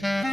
Mm-hmm.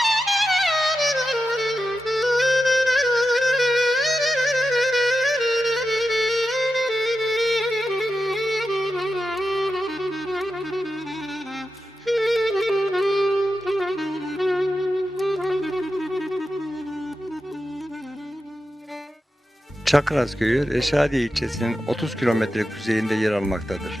Çakras köyü Reşadiye ilçesinin 30 kilometre kuzeyinde yer almaktadır.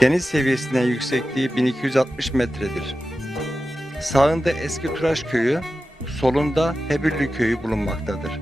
Deniz seviyesinden yüksekliği 1260 metredir. Sağında Eski Turaş köyü, solunda Hebirli köyü bulunmaktadır.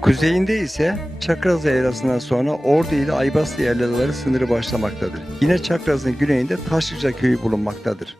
Kuzeyinde ise Çakraz Yaylası'ndan sonra Ordu ile Aybaslı Yaylaları sınırı başlamaktadır. Yine Çakraz'ın güneyinde Taşlıca köyü bulunmaktadır.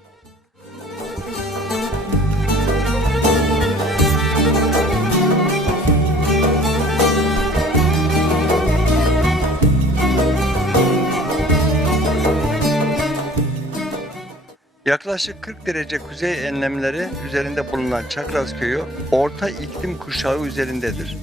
Yaklaşık 40 derece kuzey enlemleri üzerinde bulunan Çakraz köyü orta iklim kuşağı üzerindedir.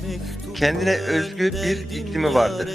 Kendine özgü bir iklimi vardır.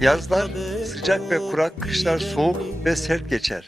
Yazlar sıcak ve kurak, kışlar soğuk ve sert geçer.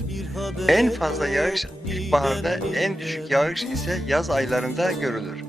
En fazla yağış ilkbaharda, en düşük yağış ise yaz aylarında görülür.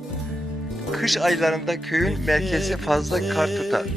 Kış aylarında köyün merkezi fazla kar tutar.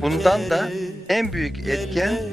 Bundan da en büyük etken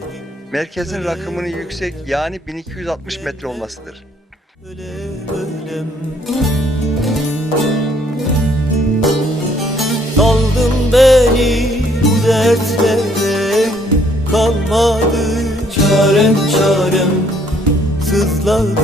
merkezin rakımının yüksek yani 1260 metre olmasıdır. Saldın beni bu dertlere Kalmadı çarem çarem. Sızladı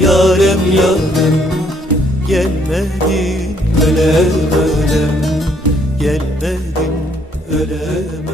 yarem yarem. Gelmedin ölem ölem Gelmedin ölem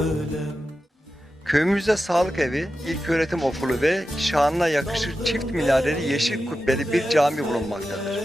Köyümüzde sağlık evi, ilköğretim okulu ve şanına yakışır çift minareli yeşil kubbeli bir cami bulunmaktadır.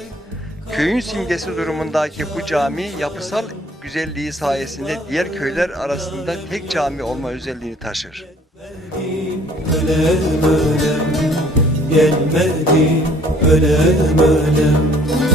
Köyün simgesi durumundaki bu cami yapısal güzelliği sayesinde diğer köyler arasında tek cami olma özelliğini taşır. Ölem ölem Gelmedin ölem ölem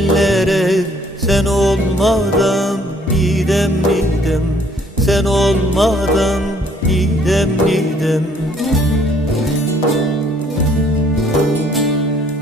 ellere Sen olmadan nidem nidem Sen olmadan nidem nidem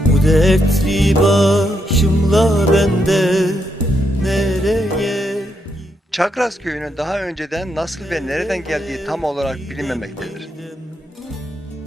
Bu dertli başımla bende Nereye Çakras köyünün daha önceden nasıl ve nereden geldiği tam olarak bilinmemektedir.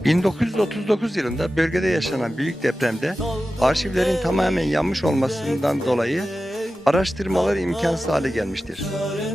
1939 yılında bölgede yaşanan büyük depremde arşivlerin tamamen yanmış olmasından dolayı araştırmalar imkansız hale gelmiştir.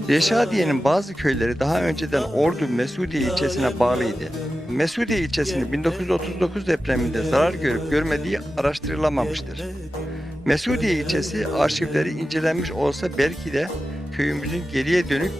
Reşadiye'nin bazı köyleri daha önceden Ordu Mesudiye ilçesine bağlıydı. Mesudiye ilçesinin 1939 depreminde zarar görüp görmediği araştırılamamıştır. Mesudiye ilçesi arşivleri incelenmiş olsa belki de köyümüzün geriye dönük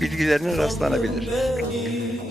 bilgilerine rastlanabilir.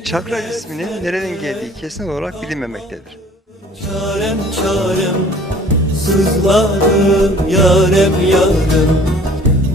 Çakra isminin nereden geldiği kesin olarak bilinmemektedir. Çarem çarem Sızladım yarem yarem.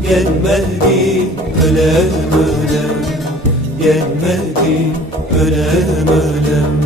Gelmedi ölem ölem. Gelmedi ölem ölem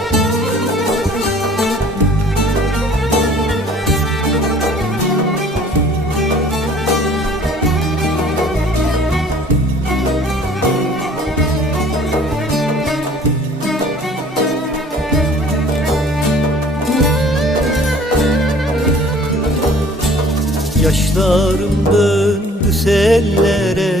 Yaşlarım döndü sellere.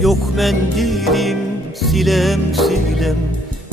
Yok mendilim silem silem.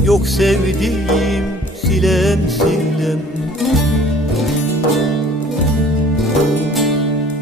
Yok sevdiğim silem silem.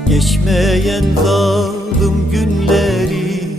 Geçmeyen zalim günleri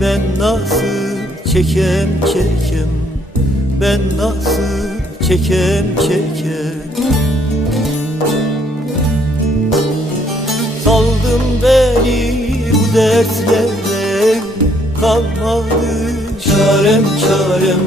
Ben nasıl çekem çekem? Ben nasıl çekem çekem çarem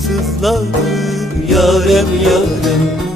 Sızladı yarem yarem.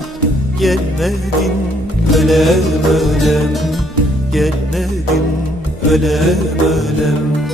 Gelmedin ölem ölem Gelmedin ölem ölem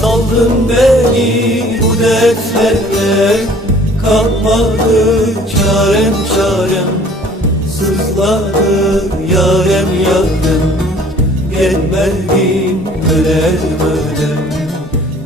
Saldın beni bu dertlere Kalmadı çarem çarem. Sızladı yarem yarem Gelmedin ölem ölem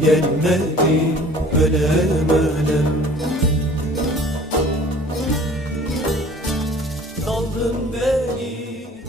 Gelmedin ölem ölem Saldın beni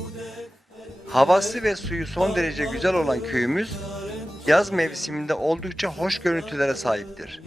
Havası ve suyu son derece güzel olan köyümüz yaz mevsiminde oldukça hoş görüntülere sahiptir.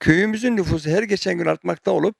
Köyümüzün nüfusu her geçen gün artmakta olup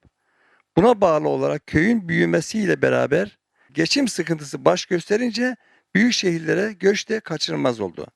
buna bağlı olarak köyün büyümesiyle beraber geçim sıkıntısı baş gösterince büyük şehirlere göç de kaçınılmaz oldu.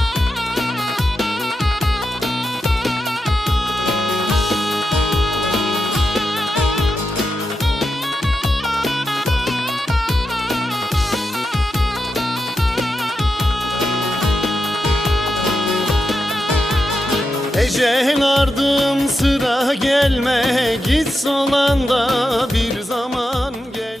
Ecel ardım sıra gelme. Git solan da bir zaman gel.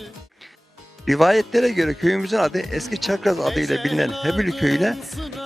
Rivayetlere göre köyümüzün adı eski Çakraz adıyla bilinen Hebülü köyüne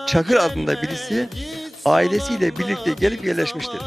Çakır adında birisi ailesiyle birlikte gelip yerleşmiştir.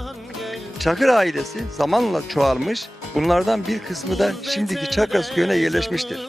Çakır ailesi zamanla çoğalmış, bunlardan bir kısmı da şimdiki Çakraz köyüne yerleşmiştir.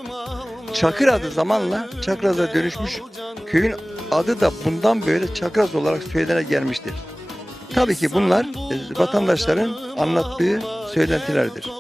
Çakır adı zamanla Çakraz'a dönüşmüş, köyün adı da bundan böyle Çakraz olarak söylene gelmiştir. Tabii ki bunlar e, vatandaşların anlattığı söylentilerdir.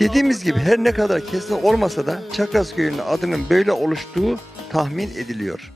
Dediğimiz gibi her ne kadar kesin olmasa da Çakraz köyünün adının böyle oluştuğu tahmin ediliyor.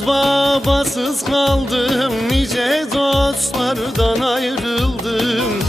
Anasız babasız kaldım Nice dostlardan ayrıldım.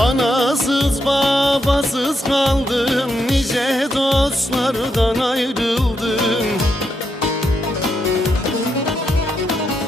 Anasız babasız kaldım Nice dostlardan ayrıldım.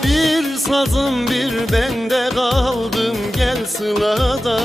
Bir sazım bir bende kaldım Gel sılada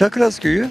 Çakraz köyü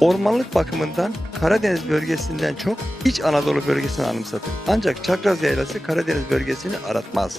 ormanlık bakımından Karadeniz bölgesinden çok İç Anadolu bölgesini anımsatır. Ancak Çakraz Yaylası Karadeniz bölgesini aratmaz.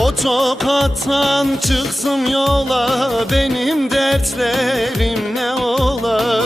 O tokattan çıksın yola Benim dertlerim ne ola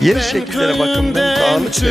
Yer Ben şekilleri bakımından dağlık ve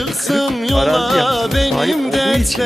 yola, arazi yapısına sahip olduğu için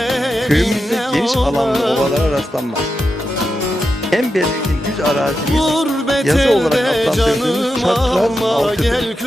köyümüzde geniş alanlı ovalara rastlanmaz. En belirgin düz arazimiz yazı olarak adlandırdığımız alma altıdır.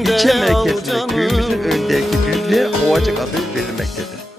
İlçe merkezinde köyümüzün önündeki düzlüğe Ovacık adı verilmektedir.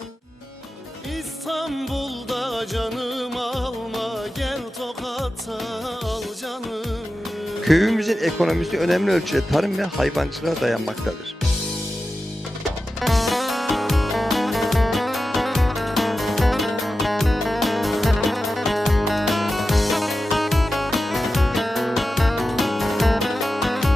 Ekonomisi önemli ölçüde tarım ve hayvancılığa dayanmaktadır.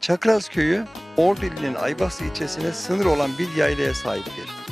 Çakraz köyü Ordu ilinin Aybaksı ilçesine sınır olan bir yaylaya sahiptir.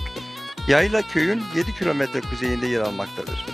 Yayla köyün 7 kilometre kuzeyinde yer almaktadır.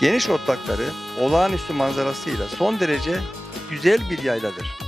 Geniş otlakları, olağanüstü manzarasıyla son derece güzel bir yayladır.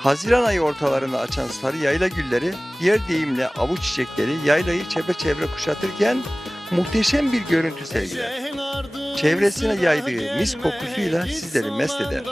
Haziran ayı ortalarını açan sarı yayla gülleri, diğer deyimle avuç çiçekleri yaylayı çepeçevre kuşatırken muhteşem bir görüntü sergiler. Çevresine yaydığı mis kokusuyla sizleri mest eder.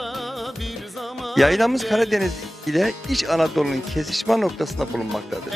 Yaylamız Karadeniz ile İç Anadolu'nun kesişme noktasında bulunmaktadır.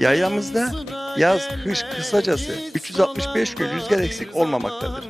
Yaylamızda yaz, kış kısacası 365 gün rüzgar eksik olmamaktadır.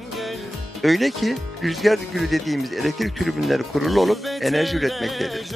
Öyle ki rüzgar gülü dediğimiz elektrik türbinleri kurulu olup enerji üretmektedir.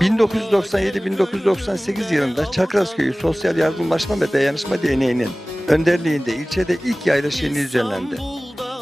1997-1998 yılında Çakrazköyü Sosyal Yardımlaşma ve Dayanışma Derneği'nin önderliğinde ilçede ilk yayla şenliği düzenlendi.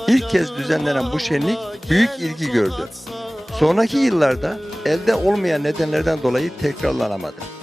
İlk kez düzenlenen bu şenlik büyük ilgi gördü. Sonraki yıllarda elde olmayan nedenlerden dolayı tekrarlanamadı.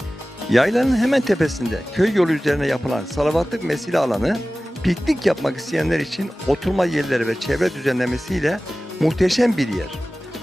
Yaylanın hemen tepesinde köy yolu üzerine yapılan salavatlık mesire alanı piknik yapmak isteyenler için oturma yerleri ve çevre düzenlemesiyle muhteşem bir yer.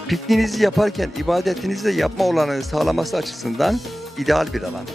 Pikniğinizi yaparken ibadetinizi de yapma olanını sağlaması açısından ideal bir alan.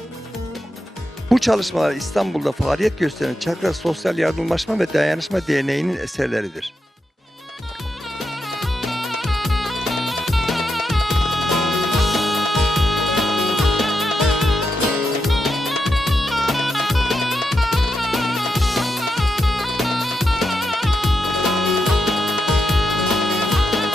Bu çalışmalar İstanbul'da faaliyet gösteren Çakra Sosyal Yardımlaşma ve Dayanışma Derneği'nin eserleridir.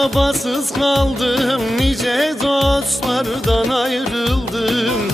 Babasız kaldım Nice dostlardan ayrıldım.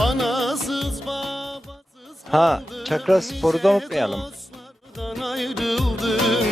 Anasız babasız Ha, çakra sporu da unutmayalım. ayrıldım.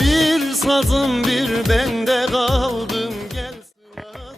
Bir sazım bir bende kaldım Gel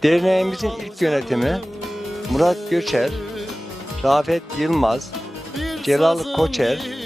Derneğimizin ilk yönetimi Murat Göçer, Rafet Yılmaz, Celal Koçer,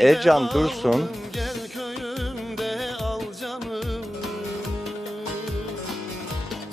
Ercan Dursun,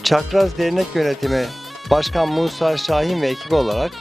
Çakraz Dernek Yönetimi Başkan Musa Şahin ve ekibi olarak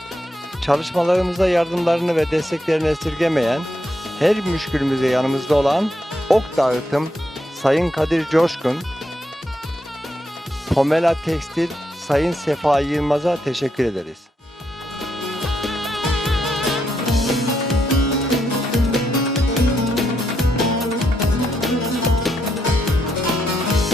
çalışmalarımızda yardımlarını ve desteklerini esirgemeyen, her müşkülümüze yanımızda olan Ok Dağıtım Sayın Kadir Coşkun, Pomela Tekstil Sayın Sefa Yılmaz'a teşekkür ederiz.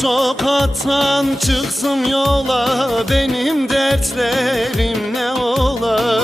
O tokattan çıksın yola Benim dertlerim ne ola?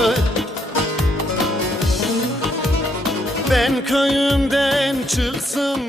Ben köyümden çıksın